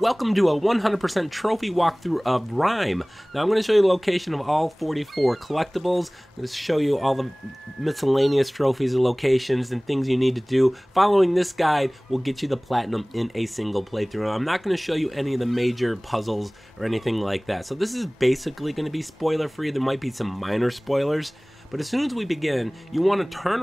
Welcome to a 100% trophy walkthrough of Rime. Now I'm going to show you the location of all 44 collectibles. I'm going to show you all the miscellaneous trophies and locations and things you need to do. Following this guide will get you the platinum in a single playthrough. I'm not going to show you any of the major puzzles or anything like that. So this is basically going to be spoiler free. There might be some minor spoilers. But as soon as we begin, you want to turn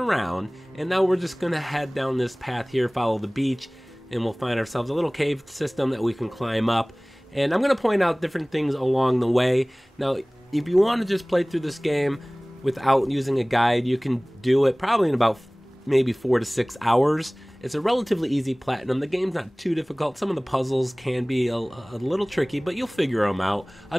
around, and now we're just going to head down this path here, follow the beach, and we'll find ourselves a little cave system that we can climb up. And I'm going to point out different things along the way. Now, if you want to just play through this game without using a guide, you can do it probably in about maybe four to six hours. It's a relatively easy platinum. The game's not too difficult. Some of the puzzles can be a, a little tricky, but you'll figure them out. Uh,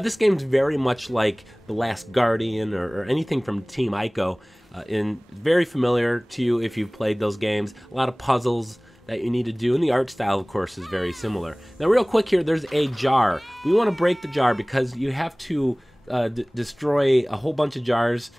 this game's very much like The Last Guardian or, or anything from Team Ico. Uh, and very familiar to you if you've played those games. A lot of puzzles, that you need to do. And the art style, of course, is very similar. Now, real quick here, there's a jar. We want to break the jar because you have to uh, destroy a whole bunch of jars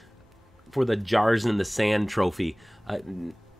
for the Jars in the Sand trophy. Uh,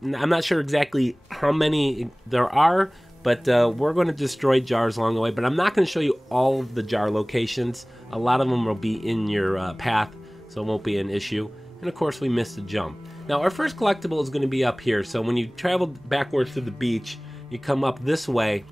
I'm not sure exactly how many there are, but uh, we're going to destroy jars along the way. But I'm not going to show you all of the jar locations. A lot of them will be in your uh, path, so it won't be an issue. And of course, we missed a jump. Now our first collectible is going to be up here. So when you travel backwards to the beach, you come up this way,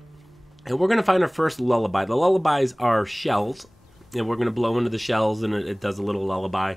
and we're going to find our first lullaby. The lullabies are shells, and we're going to blow into the shells, and it, it does a little lullaby.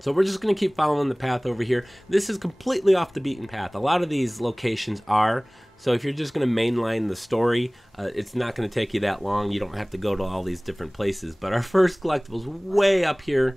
So we're just going to keep following the path over here. This is completely off the beaten path. A lot of these locations are. So if you're just going to mainline the story, uh, it's not going to take you that long. You don't have to go to all these different places. But our first collectible is way up here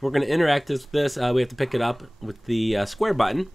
we're going to interact with this. Uh, we have to pick it up with the uh, square button.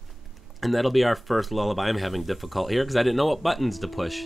And that'll be our first lullaby. I'm having difficulty here because I didn't know what buttons to push.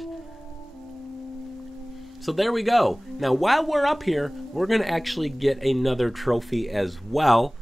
So there we go. Now while we're up here, we're going to actually get another trophy as well.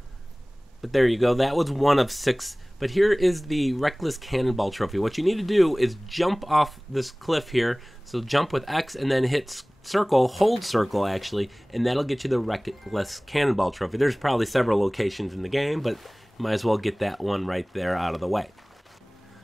But there you go. That was one of six. But here is the Reckless Cannonball Trophy. What you need to do is jump off this cliff here. So jump with X and then hit circle, hold circle actually, and that'll get you the Reckless Cannonball Trophy. There's probably several locations in the game, but might as well get that one right there out of the way.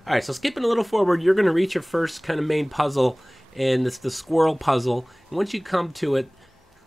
Alright, so skipping a little forward, you're going to reach your first kind of main puzzle, and it's the squirrel puzzle. And once you come to it,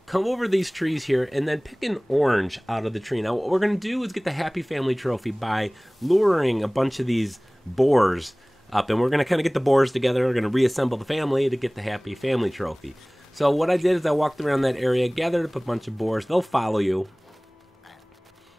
come over these trees here, and then pick an orange out of the tree. Now, what we're going to do is get the Happy Family Trophy by luring a bunch of these boars up, and we're going to kind of get the boars together. We're going to reassemble the family to get the Happy Family Trophy. So what I did is I walked around that area, gathered up a bunch of boars. They'll follow you.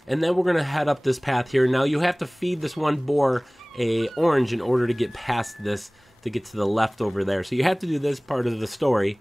And then we're going to head up this path here. Now you have to feed this one boar a orange in order to get past this, to get to the left over there. So you have to do this part of the story.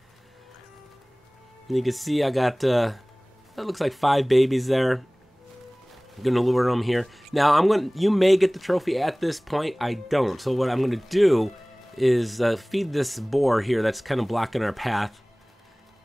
And you can see I got, uh, that looks like five babies there. I'm to lure them here. Now I'm to, you may get the trophy at this point. I don't. So what I'm to do is uh, feed this boar here that's kind of blocking our path.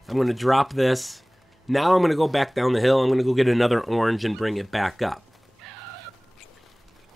I'm to drop this. Now I'm to go back down the hill. I'm to go get another orange and bring it back up.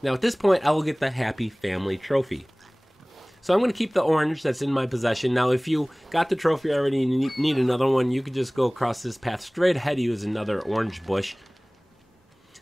Now at this point, I will get the Happy Family Trophy. So I'm going to keep the orange that's in my possession. Now if you got the trophy already and need another one, you could just go across this path. Straight ahead is another orange bush.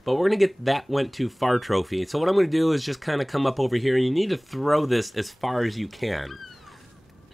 But we're going to get that went too far trophy. So what I'm going to do is just kind of come up over here. And you need to throw this as far as you can.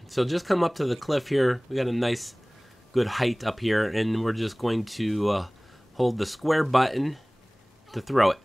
So just come up to the cliff here. We got a nice good height up here and we're just going to uh, hold the square button to throw it.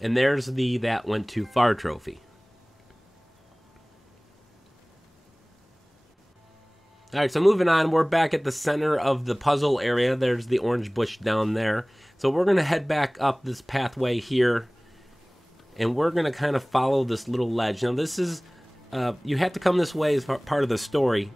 And there's the that went too far trophy. Alright, so moving on, we're back at the center of the puzzle area. There's the orange bush down there. So we're going to head back up this pathway here. And we're going to kind of follow this little ledge. Now this is, uh, you have to come this way as part of the story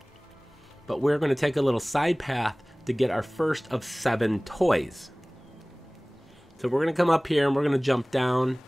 but we're going to take a little side path to get our first of seven toys. So we're going to come up here and we're going to jump down.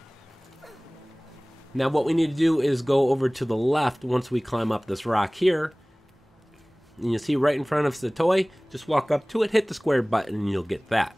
Now what we need to do is go over to the left once we climb up this rock here. And you see right in front of the toy. Just walk up to it, hit the square button, and you'll get that.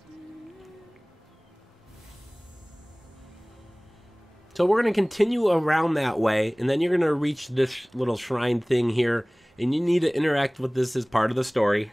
So we're going to continue around that way, and then you're going to reach this little shrine thing here, and you need to interact with this as part of the story.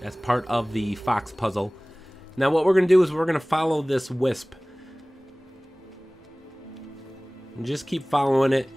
As part of the fox puzzle. Now what we're going to do is we're going to follow this wisp. And just keep following it.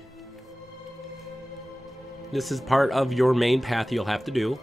This is part of your main path you'll have to do.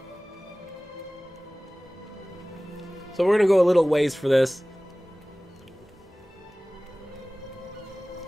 So we're going to go a little ways for this.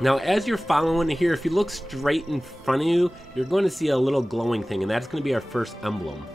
Now, as you're following here, if you look straight in front of you, you're going to see a little glowing thing, and that's going to be our first emblem.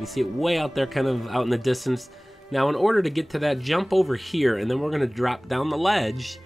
You see it way out there, kind of out in the distance. Now, in order to get to that, jump over here, and then we're going to drop down the ledge,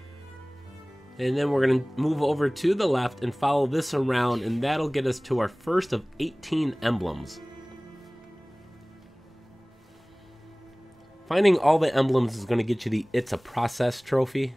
and then we're going to move over to the left and follow this around, and that'll get us to our first of 18 emblems. Finding all the emblems is going to get you the It's a Process trophy.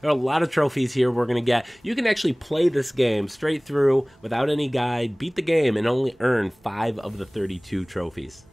There are a lot of trophies here we're going to get. You can actually play this game straight through without any guide, beat the game, and only earn 5 of the 32 trophies.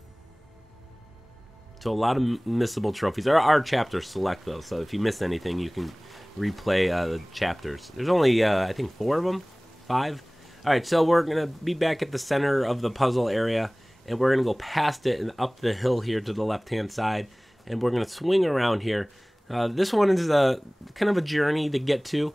So a lot of missable trophies. There are chapters select, though, so if you miss anything, you can replay uh, the chapters. There's only, uh, I think, four of them? Five? Alright, so we're to be back at the center of the puzzle area, and we're to go past it and up the hill here to the left-hand side, and we're to swing around here. Uh, this one is a kind of a journey to get to,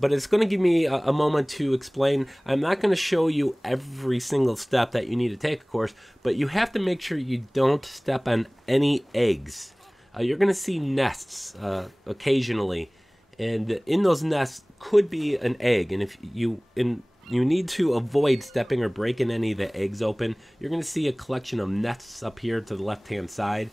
but it's going to give me a, a moment to explain. I'm not going to show you every single step that you need to take, of course, but you have to make sure you don't step on any eggs. Uh, you're going to see nests uh, occasionally, and in those nests could be an egg, and if you in you need to avoid stepping or breaking any of the eggs open. You're going to see a collection of nests up here to the left-hand side.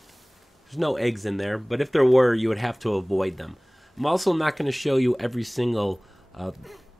There's no eggs in there, but if there were, you would have to avoid them. I'm also not going to show you every single uh,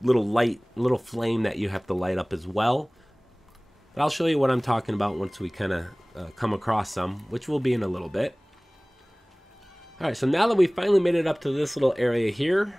little light, little flame that you have to light up as well. But I'll show you what I'm talking about once we kind of uh, come across some, which will be in a little bit. Alright, so now that we finally made it up to this little area here,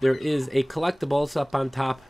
there is a collectibles up on top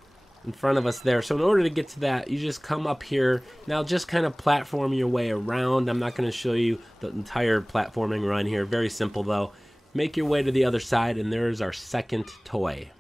in front of us there. So in order to get to that, you just come up here. Now just kind of platform your way around. I'm not going to show you the entire platforming run here. Very simple though. Make your way to the other side and there's our second toy.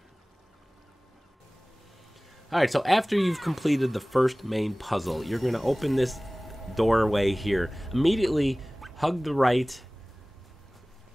Alright, so after you've completed the first main puzzle, you're going to open this doorway here. Immediately hug the right,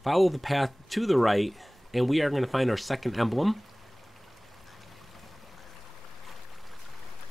follow the path to the right, and we are going to find our second emblem.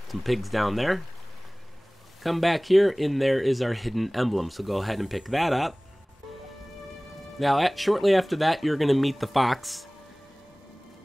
Some pigs down there. Come back here, and there is our hidden emblem. So go ahead and pick that up. Now, at, shortly after that, you're going to meet the fox.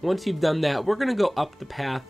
Once you've done that, we're going to go up the path.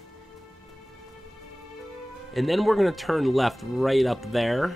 And then we're going to turn left right up there.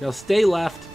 Now stay left,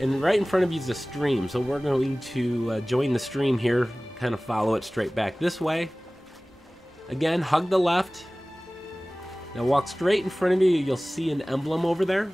and right in front of you is a stream. So we're going to uh, join the stream here, kind of follow it straight back this way. Again, hug the left. Now walk straight in front of you. You'll see an emblem over there.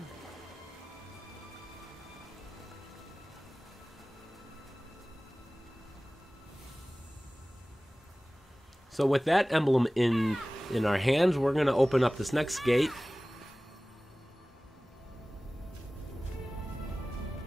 So with that emblem in, in our hands, we're going to open up this next gate.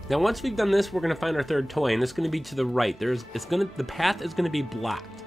Now once we've done this, we're going to find our third toy, and it's going to be to the right. There's, it's going to, the path is going to be blocked.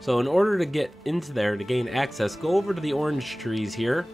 So in order to get into there, to gain access, go over to the orange trees here.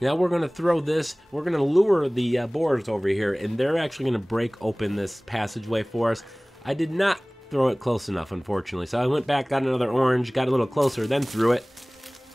Now we're going to throw this, we're going to lure the uh, boars over here, and they're actually going to break open this passageway for us. I did not throw it close enough, unfortunately. So I went back, got another orange, got a little closer, then threw it.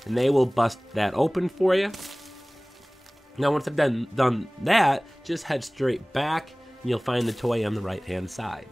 And they will bust that open for you. Now once I've done, done that, just head straight back and you'll find the toy on the right hand side.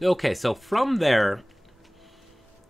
Okay, so from there,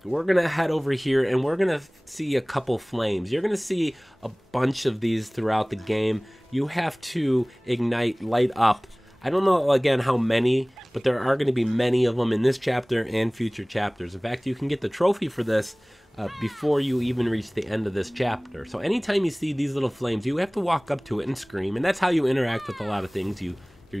we're going to head over here and we're going to see a couple flames. You're going to see a bunch of these throughout the game. You have to ignite, light up. I don't know, again, how many, but there are going to be many of them in this chapter and future chapters. In fact, you can get the trophy for this uh, before you even reach the end of this chapter. So anytime you see these little flames, you have to walk up to it and scream, and that's how you interact with a lot of things. You you're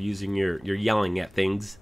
using your you're yelling at things,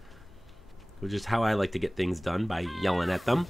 which is how I like to get things done by yelling at them.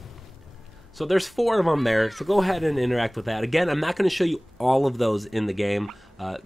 So there's four of them there, so go ahead and interact with that. Again, I'm not going to show you all of those in the game. Uh,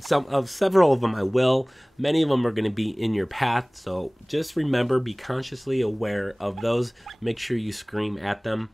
some of several of them I will. Many of them are going to be in your path, so just remember, be consciously aware of those. Make sure you scream at them.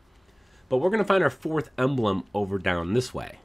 But we're going to find our fourth emblem over down this way.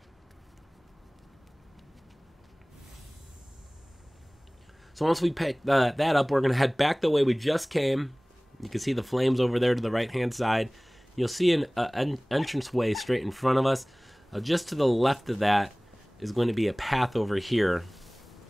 So once we pick the, that up, we're going to head back the way we just came. You can see the flames over there to the right-hand side. You'll see an, uh, an entranceway straight in front of us. Uh, just to the left of that is going to be a path over here.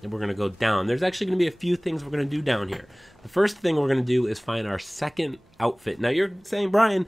And we're going to go down. There's actually going to be a few things we're going to do down here. The first thing we're going to do is find our second outfit. Now you're saying, Brian,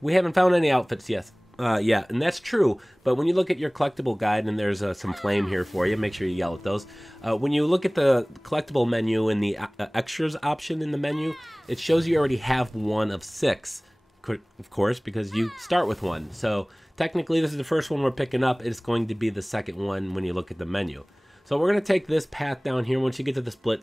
we haven't found any outfits yet. Uh, yeah, and that's true. But when you look at your collectible guide, and there's uh, some flame here for you, make sure you yell at those. Uh, when you look at the collectible menu and the uh, extras option in the menu, it shows you already have one of six, of course, because you start with one. So technically, this is the first one we're picking up. It's going to be the second one when you look at the menu. So we're going to take this path down here. Once you get to the split,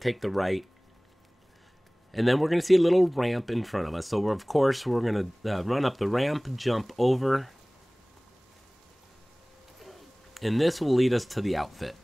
take the right. And then we're going to see a little ramp in front of us. So, of course, we're going to uh, run up the ramp, jump over. And this will lead us to the outfit.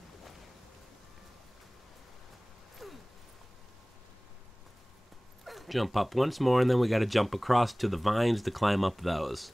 Jump up once more, and then we got to jump across to the vines to climb up those.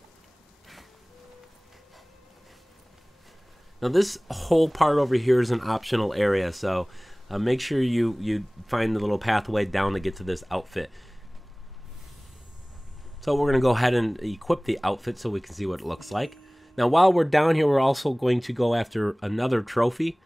Now this whole part over here is an optional area, so uh, make sure you, you find the little pathway down to get to this outfit. So we're going to go ahead and equip the outfit so we can see what it looks like. Now while we're down here, we're also going to go after another trophy.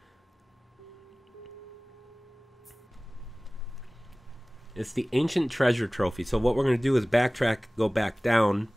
It's the Ancient Treasure Trophy. So what we're going to do is backtrack, go back down,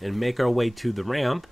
and make our way to the ramp.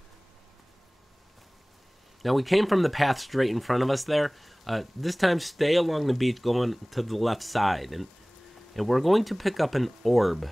Now we came from the path straight in front of us there. Uh, this time stay along the beach going to the left side. And, and we're going to pick up an orb.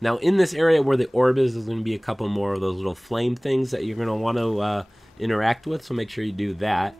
Now in this area where the orb is, there's going to be a couple more of those little flame things that you're going to want to uh, interact with. So make sure you do that.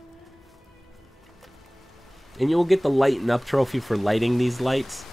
And you'll get the lighten up trophy for lighting these lights.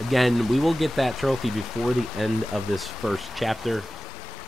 Again, we will get that trophy before the end of this first chapter.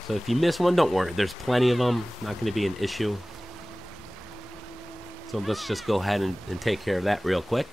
So if you miss one, don't worry. There's plenty of them. Not going to be an issue. So let's just go ahead and, and take care of that real quick.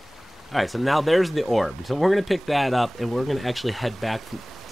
Alright, so now there's the orb. So we're going to pick that up, and we're going to actually head back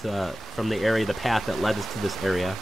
to, from the area, the path that led us to this area.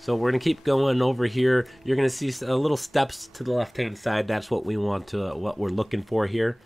So we're going to keep going over here. You're going to see a little steps to the left-hand side. That's what we want to, what we're looking for here.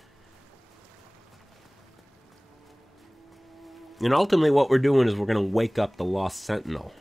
And ultimately what we're doing is we're going to wake up the Lost Sentinel.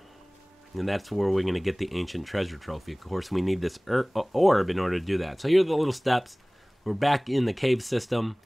And that's where we're going to get the Ancient Treasure Trophy. Of course, we need this er orb in order to do that. So here are the little steps. We're back in the cave system.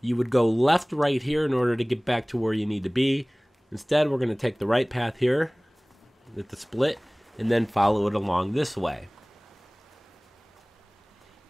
You would go left right here in order to get back to where you need to be. Instead, we're going to take the right path here at the split and then follow it along this way.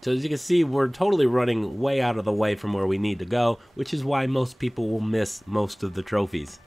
So as you can see, we're totally running way out of the way from where we need to go, which is why most people will miss most of the trophies.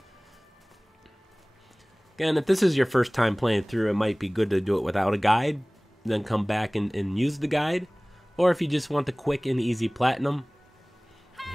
Again, if this is your first time playing through, it might be good to do it without a guide, then come back and, and use the guide. Or if you just want the quick and easy platinum,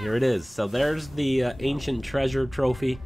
here it is. So there's the uh, Ancient Treasure Trophy.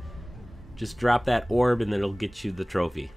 Just drop that orb and it'll get you the trophy.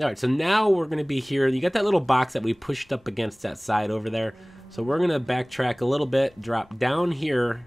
All right, so now we're going to be here. You got that little box that we pushed up against that side over there. So we're going to backtrack a little bit, drop down here.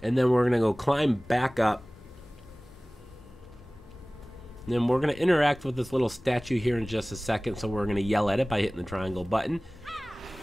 And then we're going to go climb back up. And then we're going to interact with this little statue here in just a second. So we're going to yell at it by hitting the triangle button.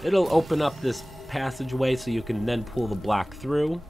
It'll open up this passageway so you can then pull the block through.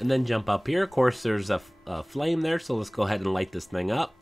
And then jump up here. Of course, there's a, flame there, so let's go ahead and light this thing up.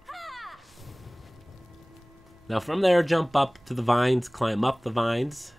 Now from there, jump up to the vines, climb up the vines,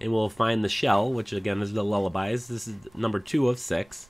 and we'll find the shell, which again is the lullabies. This is number two of six.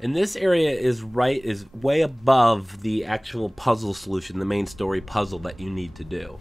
And this area is right is way above the actual puzzle solution, the main story puzzle that you need to do.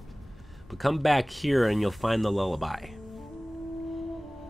But come back here and you'll find the lullaby.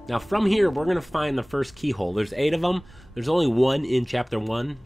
Now from here, we're going to find the first keyhole. There's eight of them. There's only one in chapter one.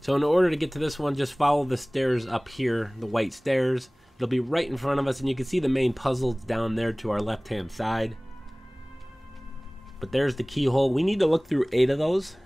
So in order to get to this one, just follow the stairs up here, the white stairs. They'll be right in front of us, and you can see the main puzzles down there to our left-hand side. But there's the keyhole. We need to look through eight of those.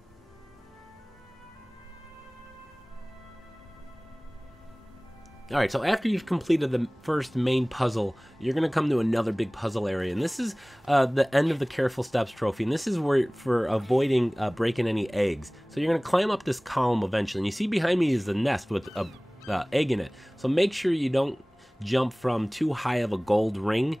All right, so after you've completed the first main puzzle, you're going to come to another big puzzle area. And this is uh, the end of the Careful Steps trophy. And this is where for avoiding uh, breaking any eggs. So you're going to climb up this column eventually. And you see behind me is the nest with a uh, egg in it. So make sure you don't jump from too high of a gold ring.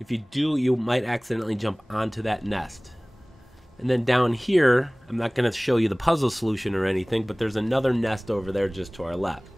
If you do, you might accidentally jump onto that nest. And then down here, I'm not going to show you the puzzle solution or anything, but there's another nest over there just to our left.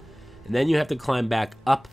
And then you have to climb back up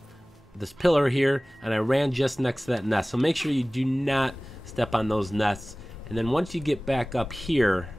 this pillar here, and I ran just next to that nest. So make sure you do not step on those nests. And then once you get back up here,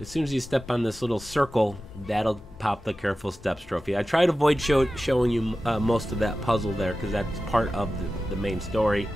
as soon as you step on this little circle, that'll pop the Careful Steps trophy. I try to avoid show, showing you uh, most of that puzzle there because that's part of the, the, main story.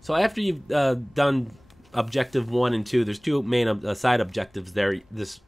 So after you've uh, done objective one and two, there's two main uh, side objectives there. This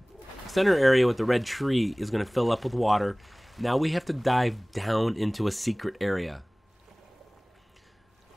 center area with the red tree is going to fill up with water. Now we have to dive down into a secret area.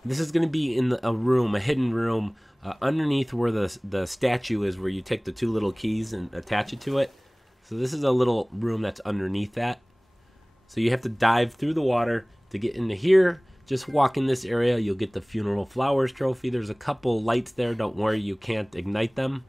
This is going to be in a room, a hidden room, uh, underneath where the, the statue is, where you take the two little keys and attach it to it. So this is a little room that's underneath that. So you have to dive through the water to get into here. Just walk in this area, you'll get the Funeral Flowers trophy. There's a couple lights there, don't worry, you can't ignite them.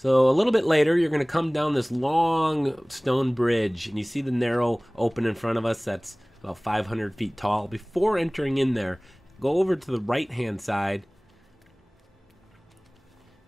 So a little bit later, you're going to come down this long stone bridge, and you see the narrow open in front of us that's about 500 feet tall. Before entering in there, go over to the right-hand side,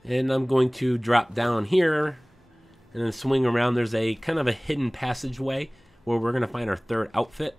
and I'm going to drop down here, and then swing around. There's a kind of a hidden passageway where we're going to find our third outfit.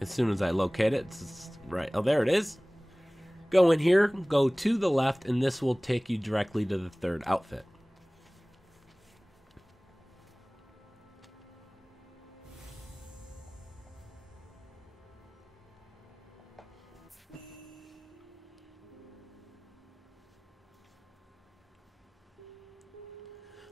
As soon as I locate it, it's Right. Oh, there it is. Go in here, go to the left, and this will take you directly to the third outfit.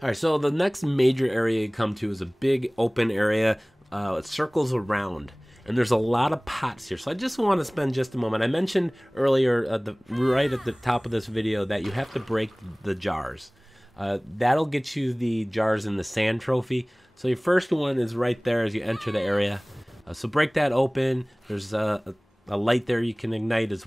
All right, so the next major area you come to is a big open area. Uh, it circles around and there's a lot of pots here. So I just want to spend just a moment. I mentioned earlier, uh, the, right at the top of this video, that you have to break the jars. Uh, that'll get you the jars in the sand trophy. So your first one is right there as you enter the area. Uh, so break that open. There's a, a light there you can ignite as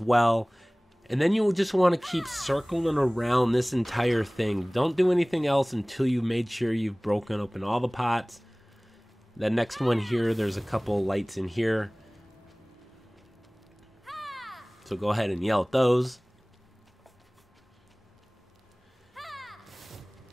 well. And then you'll just want to keep circling around this entire thing. Don't do anything else until you've made sure you've broken open all the pots the next one here, there's a couple lights in here. So go ahead and yell at those.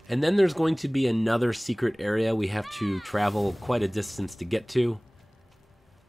And then there's going to be another secret area we have to travel quite a distance to get to.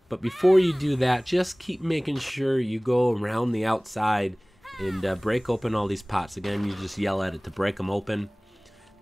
But before you do that, just keep making sure you go around the outside and uh, break open all these pots. Again, you just yell at it to break them open.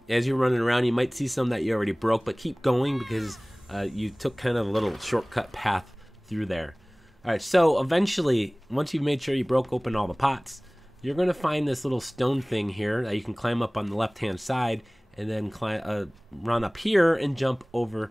As you're running around, you might see some that you already broke, but keep going because uh, you took kind of a little shortcut path through there. All right, so eventually, once you've made sure you broke open all the pots, you're going to find this little stone thing here that you can climb up on the left-hand side and then climb, uh, run up here and jump over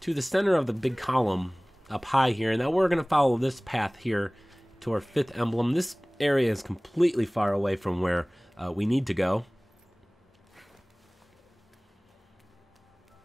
to the center of the big column up high here. And now we're going to follow this path here to our fifth emblem. This area is completely far away from where uh, we need to go.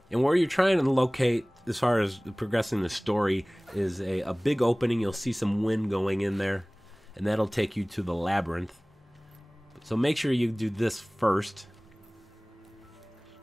And where you're trying to locate as far as progressing the story is a, a big opening. You'll see some wind going in there, and that'll take you to the labyrinth. So make sure you do this first.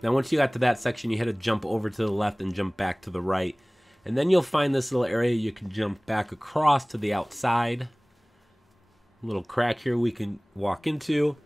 Now once you got to that section, you had to jump over to the left and jump back to the right. And then you'll find this little area you can jump back across to the outside. Little crack here we can walk into.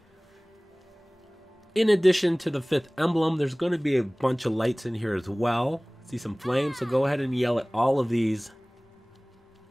In addition to the fifth emblem, there's going to be a bunch of lights in here as well. See some flames, so go ahead and yell at all of these.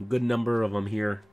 Good number of them here.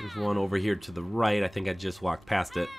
There's one over here to the right. I think I just walked past it.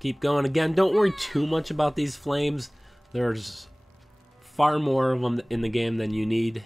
Keep going. Again, don't worry too much about these flames. There's far more of them in the game than you need.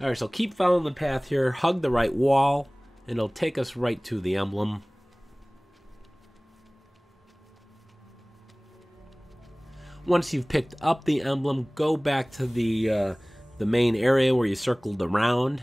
Alright, so keep following the path here. Hug the right wall, and it'll take us right to the emblem. Once you've picked up the emblem, go back to the uh, the main area where you circled around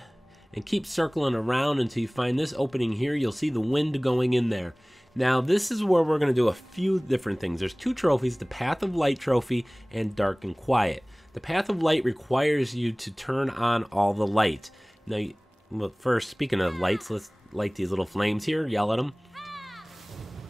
and keep circling around until you find this opening here. You'll see the wind going in there. Now, this is where we're going to do a few different things. There's two trophies, the Path of Light trophy and Dark and Quiet. The Path of Light requires you to turn on all the light. Now, well, first, speaking of lights, let's light these little flames here, yell at them.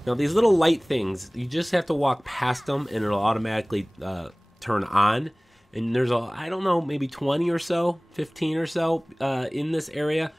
Now, these little light things, you just have to walk past them and it'll automatically uh, turn on and there's a I don't know maybe 20 or so, 15 or so uh, in this area.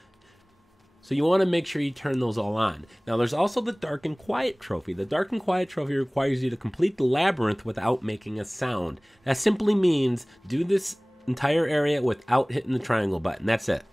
So you want to make sure you turn those all on. Now there's also the Dark and Quiet trophy. The Dark and Quiet trophy requires you to complete the labyrinth without making a sound. That simply means do this entire area without hitting the triangle button. That's it.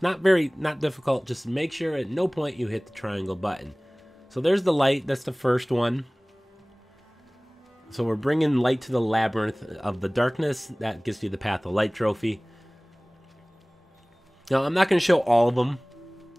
Not very not difficult. Just make sure at no point you hit the triangle button. So there's the light. That's the first one. So we're bringing light to the labyrinth of the darkness. That gives you the Path of Light trophy. Now, I'm not going to show all of them,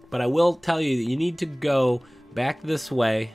but I will tell you that you need to go back this way.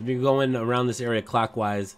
If you're going around this area clockwise,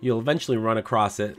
you'll eventually run across it.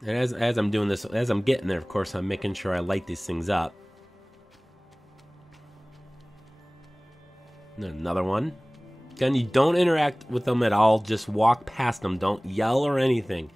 And as, as I'm doing this, as I'm getting there, of course, I'm making sure I light these things up. Another one. Again, you don't interact with them at all. Just walk past them. Don't yell or anything.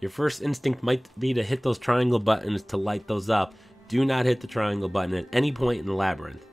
Your first instinct might be to hit those triangle buttons to light those up. Do not hit the triangle button at any point in the labyrinth.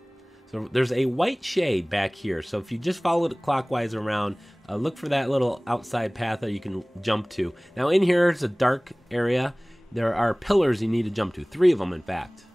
So there's a white shade back here. So if you just follow it clockwise around, uh, look for that little outside path that you can jump to. Now in here is a dark area. There are pillars you need to jump to. Three of them, in fact.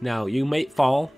Now you might fall.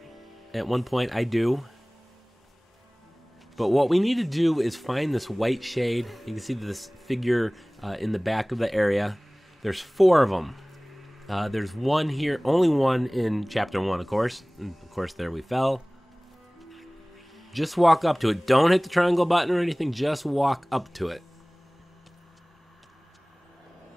At one point I do. But what we need to do is find this white shade. You can see this figure uh, in the back of the area. There's four of them. Uh, there's one here, only one in chapter one, of course. And of course, there we fell. Just walk up to it. Don't hit the triangle button or anything. Just walk up to it.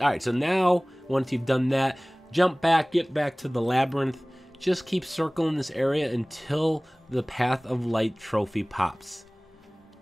Alright, so now, once you've done that, jump back, get back to the labyrinth. Just keep circling this area until the Path of Light trophy pops.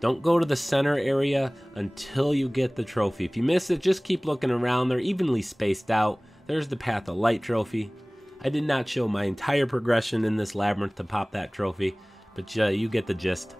Don't go to the center area until you get the trophy. If you miss it, just keep looking around. They're evenly spaced out. There's the Path of Light trophy. I did not show my entire progression in this labyrinth to pop that trophy, but uh, you get the gist.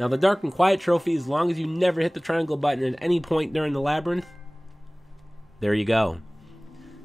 Now the Dark and Quiet trophy, as long as you never hit the triangle button at any point during the labyrinth, there you go.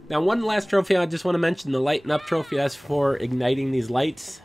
Now one last trophy I just want to mention, the Lighten Up trophy. That's for igniting these lights.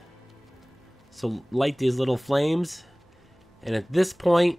So light these little flames. And at this point,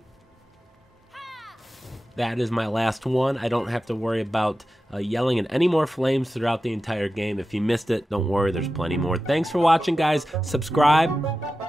that is my last one. I don't have to worry about uh, yelling at any more flames throughout the entire game. If you missed it, don't worry, there's plenty more. Thanks for watching, guys. Subscribe.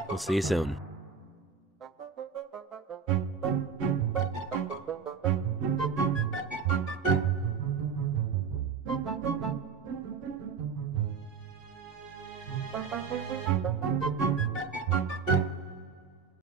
We'll see you soon.